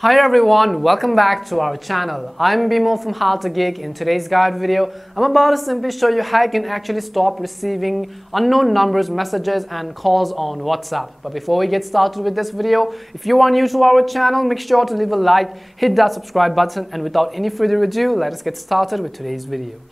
Hi everyone, welcome back to our channel. I'm Bimo from How to Geek. In today's guide video, I'm about to simply show you how you can actually stop receiving unknown numbers, messages and calls on WhatsApp. But before we get started with this video, if you are new to our channel, make sure to leave a like, hit that subscribe button and without any further ado, let us get started with today's video.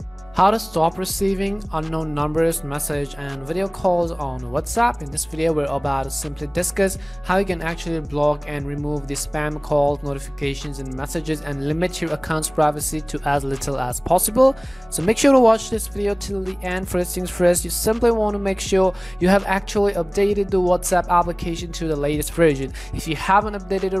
How to stop receiving unknown numbers, message and video calls on WhatsApp. In this video, we're about to simply discuss how you can actually block and remove the spam calls, notifications and messages and limit your account's privacy to as little as possible. So make sure to watch this video till the end. First things first, you simply want to make sure you have actually updated the WhatsApp application to the latest version. If you haven't updated it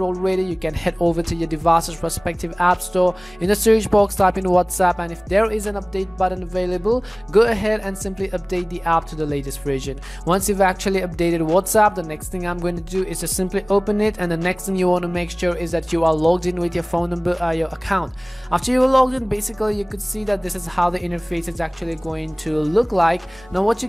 already, you can head over to your device's respective app store. In the search box, type in WhatsApp and if there is an update button button available go ahead and simply update the app to the latest version. Once you've actually updated whatsapp the next thing i'm going to do is to simply open it and the next thing you want to make sure is that you are logged in with your phone number or uh, your account. After you are logged in basically you could see that this is how the interface is actually going to look like. Now what you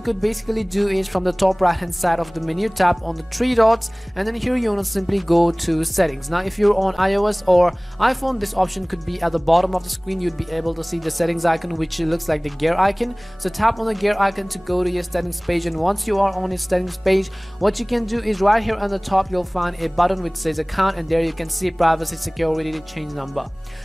could basically do is from the top right hand side of the menu tap on the three dots and then here you want to simply go to settings. Now if you're on ios or iphone this option could be at the bottom of the screen. You'd be able to see the settings icon which looks like like the gear icon. So tap on the gear icon to go to your settings page and once you are on your settings page what you can do is right here on the top you'll find a button which says account and there you can see privacy security change number.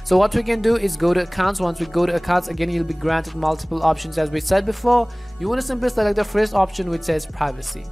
So what we can do is go to accounts. Once we go to accounts again you'll be granted multiple options. As we said before you want to simply select the first option which says privacy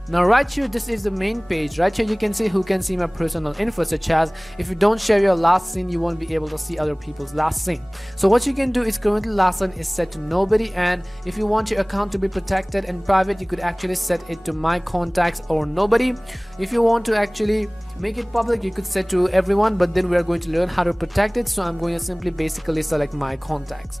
now right here this is the main page. Right here you can see who can see my personal info such as if you don't share your last seen you won't be able to see other people's last seen. So what you can do is currently last seen is set to nobody and if you want your account to be protected and private you could actually set it to my contacts or nobody. If you want to actually make it public you could set to everyone but then we are going to learn how to protect it so i'm going to simply basically select my contacts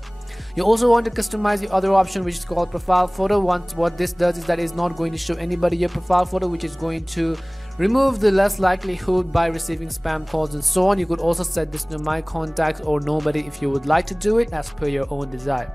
you also want to customize the other option which is called profile photo. Once what this does is that it's not going to show anybody your profile photo which is going to remove the less likelihood by receiving spam calls and so on. You could also set this to my contacts or nobody if you would like to do it as per your own desire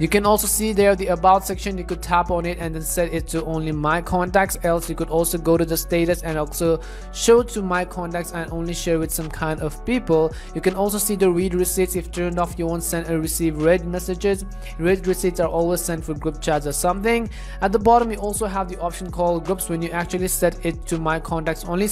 you can also see there the about section. You could tap on it and then set it to only my contacts. Else you could also go to the status and also show to my contacts and only share with some kind of people. You can also see the read receipts. If turned off you won't send or receive read messages. Read receipts are always sent for group chats or something. At the bottom you also have the option called groups. When you actually set it to my contacts only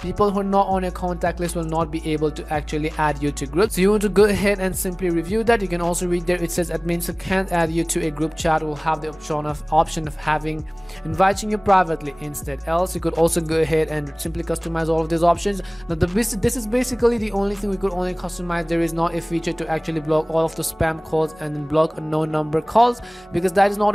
people who are not on your contact list will not be able to actually add you to groups. So you want to go ahead and simply review that. You can also read there. It says admins who add you to a group chat. Will have the option of option of having inviting you privately instead. Else you could also go ahead and simply customize all of these options. Now the this is basically the only thing we could only customize. There is not a feature to actually block all of the spam calls and block unknown number calls because that is not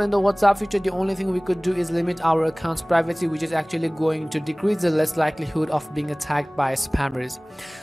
in the whatsapp feature. The only thing we could do is limit our account's privacy which is actually going to decrease the less likelihood of being attacked by spammers.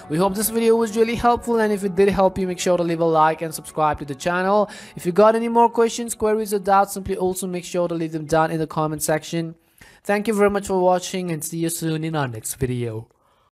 We hope this video was really helpful and if it did help you make sure to leave a like and subscribe to the channel. If you got any more more questions, queries, or doubts, simply also make sure to leave them down in the comment section. Thank you very much for watching and see you soon in our next video.